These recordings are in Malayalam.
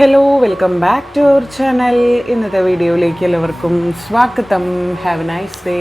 Hello welcome back to our channel ഇന്നത്തെ വീഡിയോയിലേക്ക് എല്ലാവർക്കും സ്വാഗതം. ഹാവ് എ നൈസ് ഡേ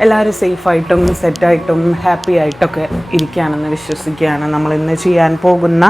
എല്ലാവരും സേഫായിട്ടും സെറ്റായിട്ടും ഹാപ്പി ആയിട്ടൊക്കെ ഇരിക്കുകയാണെന്ന് വിശ്വസിക്കുകയാണ് നമ്മൾ ഇന്ന് ചെയ്യാൻ പോകുന്ന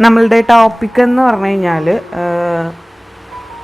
നമ്മളുടെ ടോപ്പിക് എന്ന് പറഞ്ഞു കഴിഞ്ഞാൽ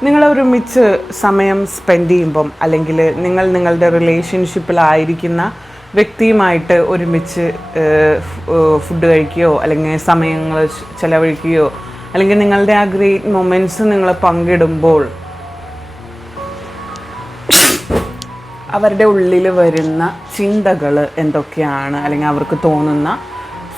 നിങ്ങൾ ഒരുമിച്ച് സമയം സ്പെൻഡ് ചെയ്യുമ്പം അല്ലെങ്കിൽ നിങ്ങൾ നിങ്ങളുടെ റിലേഷൻഷിപ്പിലായിരിക്കുന്ന വ്യക്തിയുമായിട്ട് ഒരുമിച്ച് ഫുഡ് കഴിക്കുകയോ അല്ലെങ്കിൽ സമയങ്ങൾ ചിലവഴിക്കുകയോ അല്ലെങ്കിൽ നിങ്ങളുടെ ആ ഗ്രേറ്റ് മൊമെന്റ്സ് നിങ്ങൾ പങ്കിടുമ്പോൾ അവരുടെ ഉള്ളിൽ വരുന്ന ചിന്തകൾ എന്തൊക്കെയാണ്? അല്ലെങ്കിൽ അവർക്ക് തോന്നുന്ന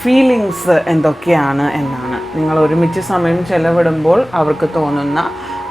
ഫീലിങ്സ് എന്തൊക്കെയാണ് എന്നാണ്. നിങ്ങൾ ഒരുമിച്ച് സമയം ചെലവിടുമ്പോൾ അവർക്ക് തോന്നുന്ന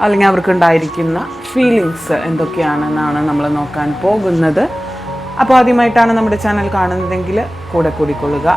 അല്ലെങ്കിൽ അവർക്ക് ഉണ്ടായിരിക്കുന്ന ഫീലിങ്സ് എന്തൊക്കെയാണെന്നാണ് നമ്മൾ നോക്കാൻ പോകുന്നത്. അപ്പോൾ ആദ്യമായിട്ടാണ് നമ്മുടെ ചാനൽ കാണുന്നതെങ്കിൽ കൂടെ കൂടിക്കൊള്ളുക.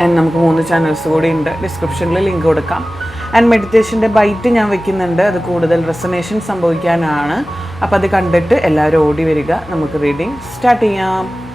ആൻഡ് നമുക്ക് മൂന്ന് ചാനൽസ് കൂടി ഉണ്ട്. ഡിസ്ക്രിപ്ഷനിൽ ലിങ്ക് കൊടുക്കാം. ആൻഡ് മെഡിറ്റേഷന്റെ ബൈറ്റ് ഞാൻ വെക്കുന്നുണ്ട്. അത് കൂടുതൽ റെസനേഷൻ സംഭവിക്കാനാണ്. അപ്പോൾ അത് കണ്ടിട്ട് എല്ലാവരും ഓടി വരിക. നമുക്ക് റീഡിങ് സ്റ്റാർട്ട് ചെയ്യാം.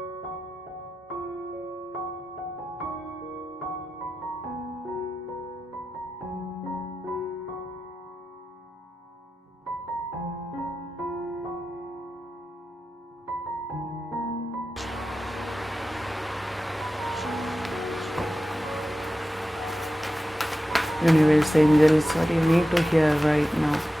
Universe angels, what you need to hear right now.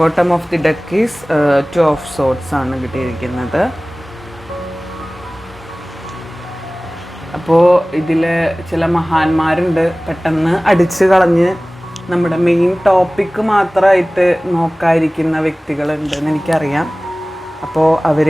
Bottom of the deck is two of swords ആണ് കിട്ടിയിരിക്കുന്നത്. അപ്പോൾ ഇതിൽ ചില മഹാന്മാരുണ്ട് പെട്ടെന്ന് അടിച്ച് കളഞ്ഞ് നമ്മുടെ മെയിൻ ടോപ്പിക്ക് മാത്രമായിട്ട് നോക്കാതിരിക്കുന്ന വ്യക്തികളുണ്ട് എന്ന് എനിക്കറിയാം. അപ്പോൾ അവർ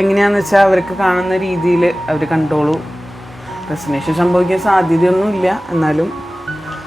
എങ്ങനെയാണെന്ന് വെച്ചാൽ അവർക്ക് കാണുന്ന രീതിയിൽ അവർ കണ്ടോളൂ. റെസിനേഷൻ സംഭവിക്കാൻ സാധ്യതയൊന്നുമില്ല. എന്നാലും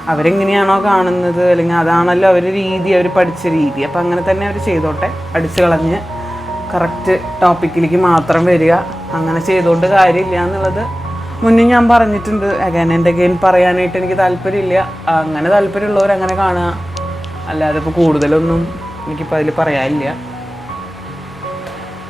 അവരെങ്ങനെയാണോ കാണുന്നത്? അല്ലെങ്കിൽ അതാണല്ലോ അവർ രീതി അവർ പഠിച്ച രീതി. അപ്പം അങ്ങനെ തന്നെ അവർ ചെയ്തോട്ടെ. പഠിച്ച് കളഞ്ഞ് കറക്റ്റ് ടോപ്പിക്കിലേക്ക് മാത്രം വരിക. അങ്ങനെ ചെയ്തുകൊണ്ട് കാര്യമില്ല എന്നുള്ളത് മുന്നേ ഞാൻ പറഞ്ഞിട്ടുണ്ട്. അഗൈൻ എന്റെ അഗൈൻ പറയാനായിട്ട് എനിക്ക് താല്പര്യമില്ല. അങ്ങനെ താല്പര്യമുള്ളവർ അങ്ങനെ കാണുക. അല്ലാതെ ഇപ്പോൾ കൂടുതലൊന്നും എനിക്കിപ്പോൾ അതിൽ പറയാനില്ല.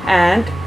ആൻഡ്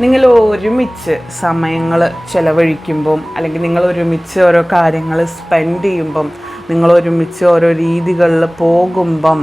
നിങ്ങൾ ഒരുമിച്ച് സമയങ്ങൾ ചിലവഴിക്കുമ്പം അല്ലെങ്കിൽ നിങ്ങൾ ഒരുമിച്ച് ഓരോ കാര്യങ്ങൾ സ്പെൻഡ് ചെയ്യുമ്പം നിങ്ങൾ ഒരുമിച്ച് ഓരോ രീതികളിൽ പോകുമ്പം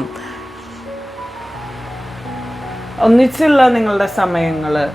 ഒന്നിച്ചുള്ള നിങ്ങളുടെ സമയങ്ങൾ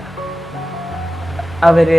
അവർ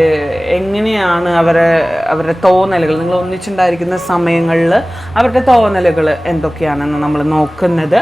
എങ്ങനെയാണ് അവരെ അവരുടെ തോന്നലുകൾ നിങ്ങൾ ഒന്നിച്ചുണ്ടായിരിക്കുന്ന സമയങ്ങളിൽ അവരുടെ തോന്നലുകൾ എന്തൊക്കെയാണെന്ന് നമ്മൾ നോക്കുന്നത്.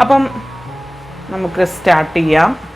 അപ്പം നമുക്ക് സ്റ്റാർട്ട് ചെയ്യാം.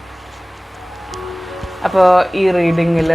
അപ്പോൾ ഈ റീഡിങ്ങിൽ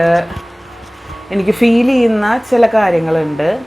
എനിക്ക് ഫീൽ ചെയ്യുന്ന ചില കാര്യങ്ങളുണ്ട്.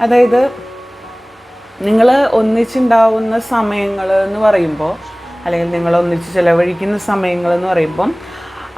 അതായത് നിങ്ങൾ ഒന്നിച്ചുണ്ടാവുന്ന സമയങ്ങൾ എന്ന് പറയുമ്പോൾ അല്ലെങ്കിൽ നിങ്ങൾ ഒന്നിച്ച് ചിലവഴിക്കുന്ന സമയങ്ങൾ എന്ന് പറയുമ്പം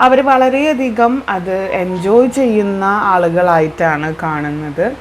അവർ വളരെയധികം അത് എൻജോയ് ചെയ്യുന്ന ആളുകളായിട്ടാണ് കാണുന്നത്.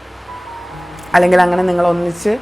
അല്ലെങ്കിൽ അങ്ങനെ നിങ്ങൾ ഒന്നിച്ച്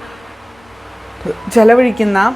ചിലവഴിക്കുന്ന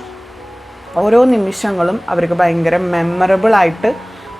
ഓരോ നിമിഷങ്ങളും അവർക്ക് ഭയങ്കര മെമ്മറബിൾ ആയിട്ട്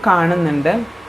കാണുന്നുണ്ട്.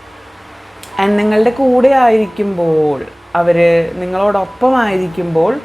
ആൻഡ് നിങ്ങളുടെ കൂടെ ആയിരിക്കുമ്പോൾ അവർ നിങ്ങളോടൊപ്പം ആയിരിക്കുമ്പോൾ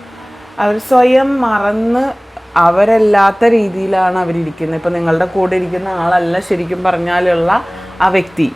അവർ സ്വയം മറന്ന് അവരല്ലാത്ത രീതിയിലാണ് അവരിരിക്കുന്നത്. ഇപ്പം നിങ്ങളുടെ കൂടെ ഇരിക്കുന്ന ആളല്ല ശരിക്കും പറഞ്ഞാലുള്ള ആ വ്യക്തി.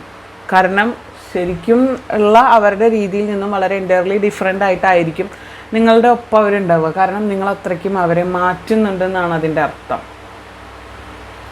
കാരണം ശരിക്കും ഉള്ള അവരുടെ രീതിയിൽ നിന്നും വളരെ എന്റയർലി ഡിഫറെന്റ് ആയിട്ടായിരിക്കും നിങ്ങളുടെ ഒപ്പം അവരുണ്ടാവുക. കാരണം നിങ്ങൾ അത്രയ്ക്കും അവരെ മാറ്റുന്നുണ്ടെന്നാണ് അതിന്റെ അർത്ഥം.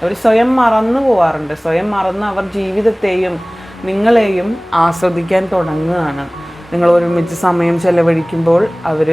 അവർ സ്വയം മറന്നു പോവാറുണ്ട്. സ്വയം മറന്ന് അവർ ജീവിതത്തെയും നിങ്ങളെയും ആസ്വദിക്കാൻ തുടങ്ങുകയാണ്. നിങ്ങൾ ഒരുമിച്ച് സമയം ചെലവഴിക്കുമ്പോൾ അവർ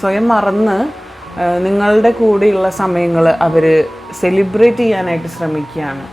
സ്വയം മറന്ന് നിങ്ങളുടെ കൂടെയുള്ള സമയങ്ങൾ അവർ സെലിബ്രേറ്റ് ചെയ്യാനായിട്ട് ശ്രമിക്കുകയാണ്.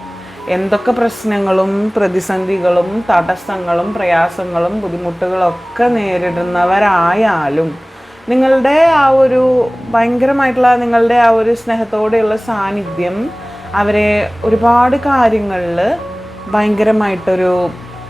എന്തൊക്കെ പ്രശ്നങ്ങളും പ്രതിസന്ധികളും തടസ്സങ്ങളും പ്രയാസങ്ങളും ബുദ്ധിമുട്ടുകളൊക്കെ നേരിടുന്നവരായാലും നിങ്ങളുടെ ആ ഒരു ഭയങ്കരമായിട്ടുള്ള നിങ്ങളുടെ ആ ഒരു സ്നേഹത്തോടെയുള്ള സാന്നിധ്യം അവരെ ഒരുപാട് കാര്യങ്ങളിൽ ഭയങ്കരമായിട്ടൊരു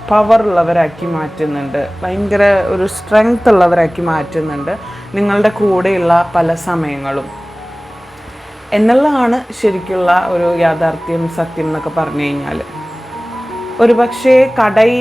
പവർ ഉള്ളവരാക്കി മാറ്റുന്നുണ്ട്. ഭയങ്കര ഒരു സ്ട്രെങ്ത് ഉള്ളവരാക്കി മാറ്റുന്നുണ്ട്. നിങ്ങളുടെ കൂടെയുള്ള പല സമയങ്ങളും. എന്നുള്ളതാണ് ശരിക്കുള്ള ഒരു യാഥാർത്ഥ്യം സത്യം എന്നൊക്കെ പറഞ്ഞു കഴിഞ്ഞാൽ. ഒരു പക്ഷേ കടൽ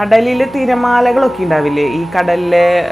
കടലിൽ തിരമാലകളൊക്കെ ഉണ്ടാവില്ലേ? ഈ കടലിലെ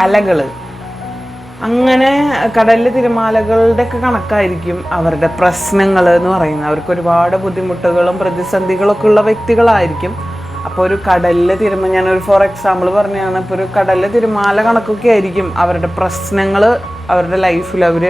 അലകൾ അങ്ങനെ കടലിലെ തിരമാലകളുടെ ഒക്കെ കണക്കായിരിക്കും അവരുടെ പ്രശ്നങ്ങൾ എന്ന് പറയുന്നത്. അവർക്ക് ഒരുപാട് ബുദ്ധിമുട്ടുകളും പ്രതിസന്ധികളൊക്കെ ഉള്ള വ്യക്തികളായിരിക്കും. അപ്പോൾ ഒരു കടലിലെ തിരുമ ഞാനൊരു ഫോർ എക്സാമ്പിൾ പറഞ്ഞാണ് ഇപ്പോൾ ഒരു കടലിലെ തിരമാല കണക്കൊക്കെ ആയിരിക്കും അവരുടെ പ്രശ്നങ്ങൾ അവരുടെ ലൈഫിൽ അവർ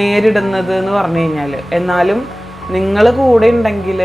നേരിടുന്നത് എന്ന് പറഞ്ഞു കഴിഞ്ഞാൽ എന്നാലും നിങ്ങൾ കൂടെ ഉണ്ടെങ്കിൽ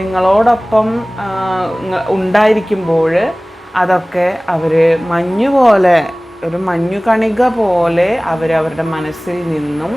നിങ്ങളോടൊപ്പം ഉണ്ടായിരിക്കുമ്പോൾ അതൊക്കെ അവർ മഞ്ഞു പോലെ ഒരു മഞ്ഞുകണിക പോലെ അവരവരുടെ മനസ്സിൽ നിന്നും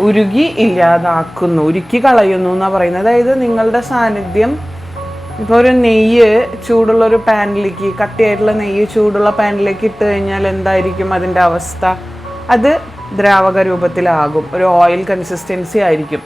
ഉരുകി ഇല്ലാതാക്കുന്നു ഉരുക്കി കളയുന്നു എന്നാണ് പറയുന്നത്. അതായത് നിങ്ങളുടെ സാന്നിധ്യം ഇപ്പോൾ ഒരു നെയ്യ് ചൂടുള്ള ഒരു പാനിലേക്ക് കട്ടിയായിട്ടുള്ള നെയ്യ് ചൂടുള്ള പാനിലേക്ക് ഇട്ട് കഴിഞ്ഞാൽ എന്തായിരിക്കും അതിന്റെ അവസ്ഥ? അത് ദ്രാവക രൂപത്തിലാകും ഒരു ഓയിൽ കൺസിസ്റ്റൻസി ആയിരിക്കും.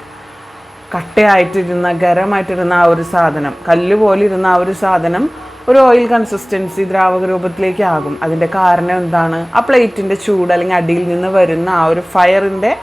കട്ടയായിട്ടിരുന്ന ഗരമായിട്ടിരുന്ന ആ ഒരു സാധനം കല്ല് പോലെ ഇരുന്ന ആ ഒരു സാധനം ഒരു ഓയിൽ കൺസിസ്റ്റൻസി ദ്രാവക രൂപത്തിലേക്ക് ആകും അതിന്റെ കാരണം എന്താണ്? ആ പ്ലേറ്റിന്റെ ചൂട് അല്ലെങ്കിൽ അടിയിൽ നിന്ന് വരുന്ന ആ ഒരു ഫയറിന്റെ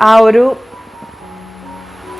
ആ ഒരു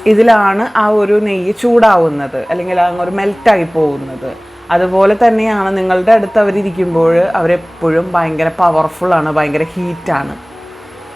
ഇതിലാണ് ആ ഒരു നെയ്യ് ചൂടാവുന്നത്. അല്ലെങ്കിൽ ആ ഒരു മെൽറ്റായി പോകുന്നത്. അതുപോലെ തന്നെയാണ് നിങ്ങളുടെ അടുത്ത് അവരിയ്ക്കുമ്പോൾ അവരെപ്പോഴും ഭയങ്കര പവർഫുള്ളാണ് ഭയങ്കര ഹീറ്റാണ്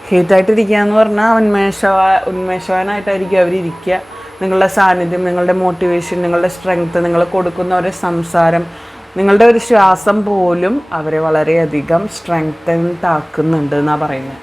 ഹീറ്റായിട്ടിരിക്കുക എന്ന് പറഞ്ഞാൽ ഉന്മേഷവ ഉന്മേഷവാനായിട്ടായിരിക്കും അവരിയ്ക്കുക നിങ്ങളുടെ സാന്നിധ്യം നിങ്ങളുടെ മോട്ടിവേഷൻ നിങ്ങളുടെ സ്ട്രെങ്ത് നിങ്ങൾ കൊടുക്കുന്ന ഒരു സംസാരം നിങ്ങളുടെ ഒരു ശ്വാസം പോലും അവരെ വളരെയധികം സ്ട്രെങ്തൻഡ് ആക്കുന്നുണ്ട് എന്നാണ് പറയുന്നത്.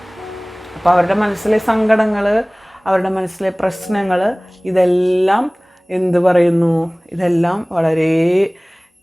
അപ്പോൾ അവരുടെ മനസ്സിലെ സങ്കടങ്ങൾ അവരുടെ മനസ്സിലെ പ്രശ്നങ്ങൾ ഇതെല്ലാം എന്തു പറയുന്നു? ഇതെല്ലാം വളരെ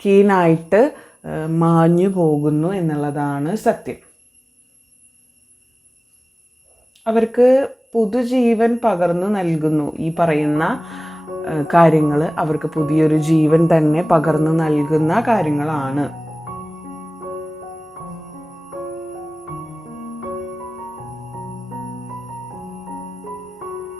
കീനായിട്ട് മാഞ്ഞു പോകുന്നു എന്നുള്ളതാണ് സത്യം. അവർക്ക് പുതുജീവൻ പകർന്നു നൽകുന്നു. ഈ പറയുന്ന കാര്യങ്ങൾ അവർക്ക് പുതിയൊരു ജീവൻ തന്നെ പകർന്നു നൽകുന്ന കാര്യങ്ങളാണ്.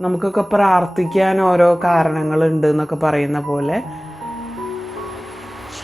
നമുക്കൊക്കെ പ്രാർത്ഥിക്കാൻ ഓരോ കാരണങ്ങളുണ്ട് എന്നൊക്കെ പറയുന്ന പോലെ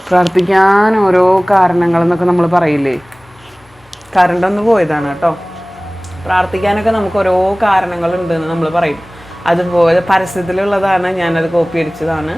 പ്രാർത്ഥിക്കാൻ ഓരോ കാരണങ്ങൾ എന്നൊക്കെ നമ്മൾ പറയില്ലേ? കറണ്ട് ഒന്ന് പോയതാണ് കേട്ടോ. പ്രാർത്ഥിക്കാനൊക്കെ നമുക്ക് ഓരോ കാരണങ്ങളുണ്ടെന്ന് നമ്മൾ പറയും. അതുപോലെ പരസ്യത്തിലുള്ളതാണ് ഞാനത് കോപ്പി അടിച്ചതാണ്.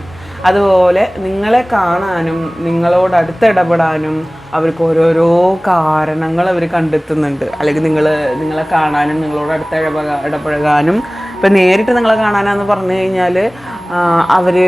അതുപോലെ നിങ്ങളെ കാണാനും നിങ്ങളോട് അടുത്തിടപെടാനും അവർക്ക് ഓരോരോ കാരണങ്ങൾ അവർ കണ്ടെത്തുന്നുണ്ട്. അല്ലെങ്കിൽ നിങ്ങൾ നിങ്ങളെ കാണാനും നിങ്ങളോട് അടുത്ത് ഇടപഴകാനും ഇപ്പം നേരിട്ട് നിങ്ങളെ കാണാനാന്ന് പറഞ്ഞു കഴിഞ്ഞാൽ അവർ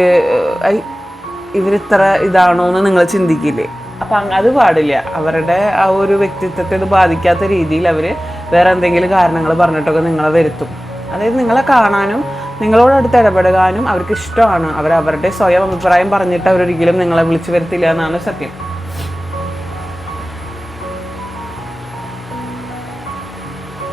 ഇവരിത്ര ഇതാണോ എന്ന് നിങ്ങൾ ചിന്തിക്കില്ലേ? അപ്പം അത് പാടില്ല. അവരുടെ ആ ഒരു വ്യക്തിത്വത്തെ ബാധിക്കാത്ത രീതിയിൽ അവർ വേറെ എന്തെങ്കിലും കാരണങ്ങൾ പറഞ്ഞിട്ടൊക്കെ നിങ്ങളെ വരുത്തും. അതായത് നിങ്ങളെ കാണാനും നിങ്ങളോട് അടുത്ത് ഇടപെടുകാനും അവർക്ക് ഇഷ്ടമാണ്. അവർ അവരുടെ സ്വയം അഭിപ്രായം പറഞ്ഞിട്ട് അവരൊരിക്കലും നിങ്ങളെ വിളിച്ചു വരുത്തില്ല എന്നാണ് സത്യം.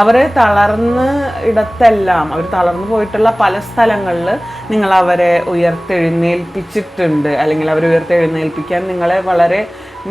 അവരെ തളർന്ന് ഇടത്തെല്ലാം അവർ തളർന്നു പോയിട്ടുള്ള പല സ്ഥലങ്ങളിൽ നിങ്ങൾ അവരെ ഉയർത്തെഴുന്നേൽപ്പിച്ചിട്ടുണ്ട്. അല്ലെങ്കിൽ അവരെ ഉയർത്തെഴുന്നേൽപ്പിക്കാൻ നിങ്ങളെ വളരെ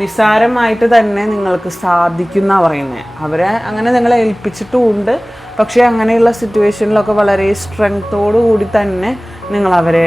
നിസ്സാരമായിട്ട് തന്നെ നിങ്ങൾക്ക് സാധിക്കുന്ന പറയുന്നത് അവരെ അങ്ങനെ നിങ്ങളെ ഏൽപ്പിച്ചിട്ടുമുണ്ട്. പക്ഷേ അങ്ങനെയുള്ള സിറ്റുവേഷനിലൊക്കെ വളരെ സ്ട്രെങ്ത്തോടു കൂടി തന്നെ നിങ്ങൾ അവരെ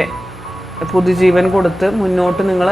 പുതുജീവൻ കൊടുത്ത് മുന്നോട്ട് നിങ്ങൾ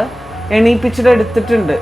എണീപ്പിച്ചിട്ട് എടുത്തിട്ടുണ്ട്.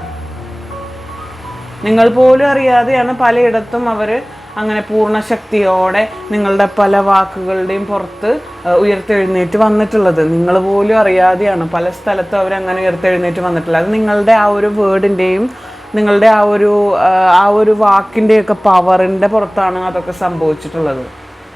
നിങ്ങൾ പോലും അറിയാതെയാണ് പലയിടത്തും അവർ അങ്ങനെ പൂർണ ശക്തിയോടെ നിങ്ങളുടെ പല വാക്കുകളുടെയും പുറത്ത് ഉയർത്തെഴുന്നേറ്റ് വന്നിട്ടുള്ളത്. നിങ്ങൾ പോലും അറിയാതെയാണ്. പല സ്ഥലത്തും അവരങ്ങനെ ഉയർത്തെഴുന്നേറ്റ് വന്നിട്ടുള്ളത്. അത് നിങ്ങളുടെ ആ ഒരു വേർഡിന്റെയും നിങ്ങളുടെ ആ ഒരു ആ, ഒരു വാക്കിന്റെയൊക്കെ പവറിന്റെ പുറത്താണ് അതൊക്കെ സംഭവിച്ചിട്ടുള്ളത്.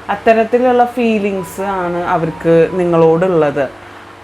അത്തരത്തിലുള്ള ഫീലിങ്സ് ആണ് അവർക്ക് നിങ്ങളോടുള്ളത്.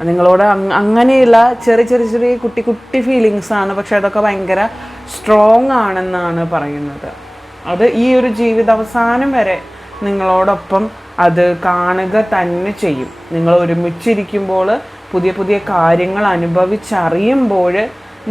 നിങ്ങളോട് അങ് അങ്ങനെയുള്ള ചെറിയ ചെറിയ ചെറിയ കുട്ടി കുട്ടി ഫീലിങ്സ് ആണ്. പക്ഷെ അതൊക്കെ ഭയങ്കര സ്ട്രോങ് ആണെന്നാണ് പറയുന്നത്. അത് ഈ ഒരു ജീവിതാവസാനം വരെ നിങ്ങളോടൊപ്പം അത് കാണുക തന്നെ ചെയ്യും. നിങ്ങൾ ഒരുമിച്ചിരിക്കുമ്പോൾ പുതിയ പുതിയ കാര്യങ്ങൾ അനുഭവിച്ചറിയുമ്പോൾ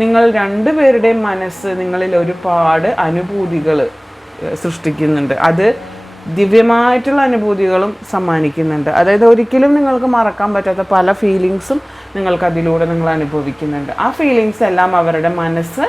നിങ്ങൾ രണ്ടുപേരുടെയും മനസ്സ് നിങ്ങളിൽ ഒരുപാട് അനുഭൂതികൾ സൃഷ്ടിക്കുന്നുണ്ട്. അത് ദിവ്യമായിട്ടുള്ള അനുഭൂതികളും സമ്മാനിക്കുന്നുണ്ട്. അതായത് ഒരിക്കലും നിങ്ങൾക്ക് മറക്കാൻ പറ്റാത്ത പല ഫീലിങ്സും നിങ്ങൾക്ക് അതിലൂടെ നിങ്ങൾ അനുഭവിക്കുന്നുണ്ട്. ആ ഫീലിങ്സ് എല്ലാം അവരുടെ മനസ്സ്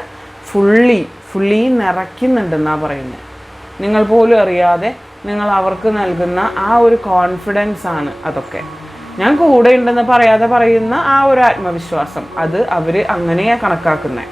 ഫുള്ളി ഫുള്ളി നിറയ്ക്കുന്നുണ്ടെന്നാണ് പറയുന്നത്. നിങ്ങൾ പോലും അറിയാതെ നിങ്ങൾ അവർക്ക് നൽകുന്ന ആ ഒരു കോൺഫിഡൻസ് ആണ് അതൊക്കെ. ഞാൻ കൂടെ ഉണ്ടെന്ന് പറയാതെ പറയുന്ന ആ ഒരു ആത്മവിശ്വാസം അത് അവർ അങ്ങനെയാണ് കണക്കാക്കുന്നത്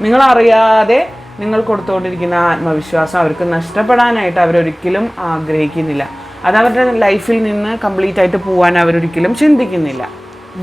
നിങ്ങൾ അറിയാതെ നിങ്ങൾ കൊടുത്തുകൊണ്ടിരിക്കുന്ന ആത്മവിശ്വാസം അവർക്ക് നഷ്ടപ്പെടാനായിട്ട് അവരൊരിക്കലും ആഗ്രഹിക്കുന്നില്ല. അത് അവരുടെ ലൈഫിൽ നിന്ന് കംപ്ലീറ്റ് ആയിട്ട് പോകാൻ അവരൊരിക്കലും ചിന്തിക്കുന്നില്ല.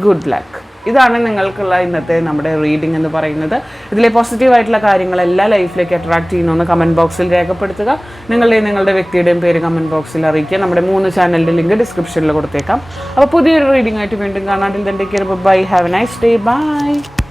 ഗുഡ് ലക്ക് ഇതാണ് നിങ്ങൾക്കുള്ള ഇന്നത്തെ നമ്മുടെ റീഡിംഗ് എന്ന് പറയുന്നത്. ഇതിലെ പോസിറ്റീവായിട്ടുള്ള കാര്യങ്ങൾ എല്ലാ ലൈഫിലേക്ക് അട്രാക്ട് ചെയ്യുന്നൊന്ന് കമന്റ് ബോക്സിൽ രേഖപ്പെടുത്തുക. നിങ്ങളുടെയും നിങ്ങളുടെ വ്യക്തിയുടെയും പേര് കമന്റ് ബോക്സിൽ അറിയിക്കുക. നമ്മുടെ മൂന്ന് ചാനലിന്റെ ലിങ്ക് ഡിസ്ക്രിപ്ഷനിൽ കൊടുത്തേക്കാം. അപ്പോൾ പുതിയൊരു റീഡിംഗ് ആയിട്ട് വീണ്ടും കാണാൻ തന്നെ bye have a nice day bye